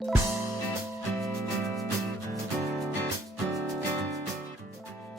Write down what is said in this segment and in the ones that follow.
โ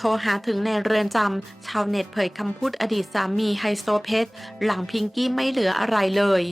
ทรหาถึงในเรือนจำชาวเน็ตเผยคำพูดอดีตสามีไฮโซเพชรหลังพิงกี้ไม่เหลืออะไรเลย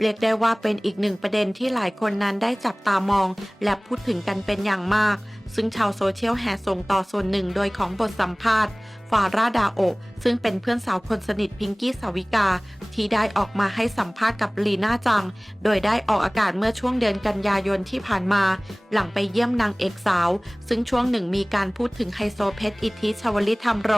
เรียกได้ว่าเป็นอีกหนึ่งประเด็นที่หลายคนนั้นได้จับตามอง และพูดถึงกันเป็นอย่างมาก ซึ่งชาวโซเชียลแห่ส่งต่อส่วนหนึ่งโดยของบทสัมภาษณ์ ฟาราดาโอ ซึ่งเป็นเพื่อนสาวคนสนิทพิงกี้สาวิกา ที่ได้ออกมาให้สัมภาษณ์กับลีน่าจัง โดยได้ออกอากาศเมื่อช่วงเดือนกันยายนที่ผ่านมา หลังไปเยี่ยมนางเอกสาว ซึ่งช่วงหนึ่งมีการพูดถึงไฮโซเพชรอิทธิชวลิตธรรมร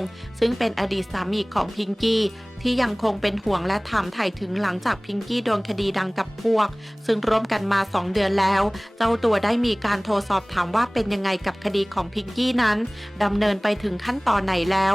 ง ซึ่งเป็นอดีตสามีของพิงกี้ที่ยังคงเป็นห่วงและถามถ่ายถึงหลังจากพิงกี้โดนคดีดังกับพวก ซึ่งร่วมกันมา 2 เดือนแล้ว เจ้าตัวได้มีการโทรสอบถามว่าเป็นยังไงกับคดีของพิงกี้นั้นดำเนินไปถึงขั้นตอนไหนแล้ว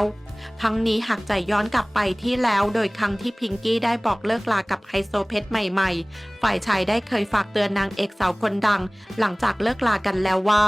ทั้งนี้หากใจย้อนกลับไปที่แล้วโดยครั้งที่พิงกี้ได้บอกเลิกลากับไฮโซเพชรใหม่ๆ ฝ่ายชายได้เคยฝากเตือนนางเอกสาวคนดัง หลังจากเลิกลากันแล้วว่า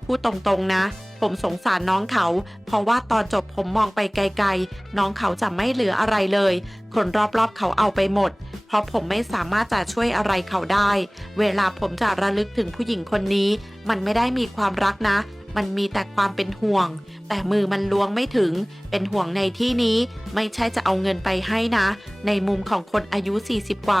พูดตรงๆนะ ผมสงสารน้องเขา เพราะว่าตอนจบผมมองไปไกลๆ น้องเขาจะไม่เหลืออะไรเลย คนรอบๆเขาเอาไปหมด เพราะผมไม่สามารถจะช่วยอะไรเขาได้ เวลาผมจะระลึกถึงผู้หญิงคนนี้ มันไม่ได้มีความรักนะ มันมีแต่ความเป็นห่วง แต่มือมันล้วงไม่ถึง เป็นห่วงในที่นี้ ไม่ใช่จะเอาเงินไปให้นะ ในมุมของคนอายุ 40 กว่า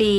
ปี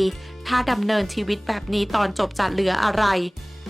ถ้าดำเนินชีวิตแบบนี้ตอนจบจะเหลืออะไร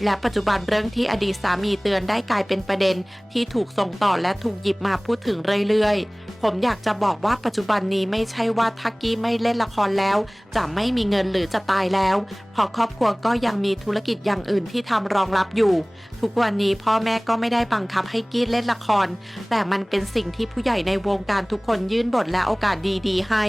และปัจจุบันเรื่องที่อดีตสามีเตือนได้กลายเป็นประเด็นที่ถูกส่งต่อและถูกหยิบมาพูดถึงเรื่อยๆ ผมอยากจะบอกว่าปัจจุบันนี้ไม่ใช่ว่าทักกี้ไม่เล่นละครแล้ว จะไม่มีเงินหรือจะตายแล้วเพราะครอบครัวก็ยังมีธุรกิจอย่างอื่นที่ทำรองรับอยู่ ทุกวันนี้พ่อแม่ก็ไม่ได้บังคับให้กี้เล่นละคร แต่มันเป็นสิ่งที่ผู้ใหญ่ในวงการทุกคนยื่นบทและโอกาสดีๆ ให้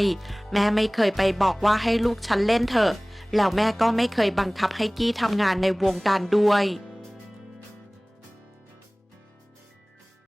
แม่ไม่เคยไปบอกว่าให้ลูกฉันเล่นเถอะแล้วแม่ก็ไม่เคยบังคับให้กี้ทำงานในวงการด้วย